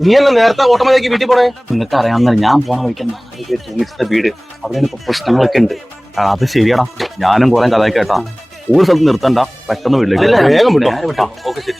നീ എന്നെ നേരത്തെ ഓട്ടോമാറ്റിക് വീട്ടിൽ പോണേ? നിങ്ങൾക്ക് അറിയാവുന്ന ഞാൻ പോണ വഴിക്കുന്ന തൂങ്ങിച്ചിട്ട വീട്. അവിടെ ഇപ്പൊ പ്രശ്നങ്ങളൊക്കെ ഉണ്ട്. അത് ശരിയാടാ. ഞാനും കുറെ കഥ കേട്ടാ. ഒരു സ്ഥലത്ത് നിർത്തണ്ട പെട്ടെന്ന് വീട്ടിലേക്ക് വേഗം വിട്ടോ. ശരി.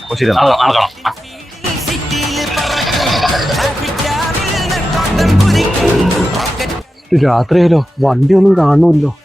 വണ്ടിയൊന്നും കാണുമല്ലോ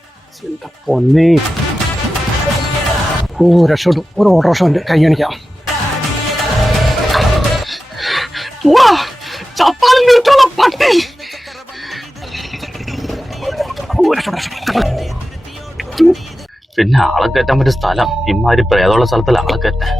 പൊന്നേ. ഓ രക്ഷപ്പെട്ടു. ഒരു ഓട്ടോറിക്ഷ കൈ കാണിക്കാം. ചപ്പാലിൽ നിർത്തുള്ള പട്ടി. പിന്നെ ആളെ കയറ്റാൻ പറ്റിയ സ്ഥലം. ഇമാതിരി പ്രേതമുള്ള സ്ഥലത്തിൽ ആളെ കയറ്റാൻ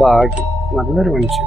ഭാഗ്യം നല്ലൊരു മനുഷ്യൻ.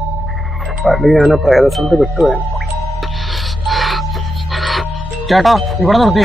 അല്ലെങ്കിൽ ഞാൻ ആ പ്രേത സ്ഥലത്ത് വിട്ടുപോയ ചേട്ടാ ഇവിടെ നിർത്തി.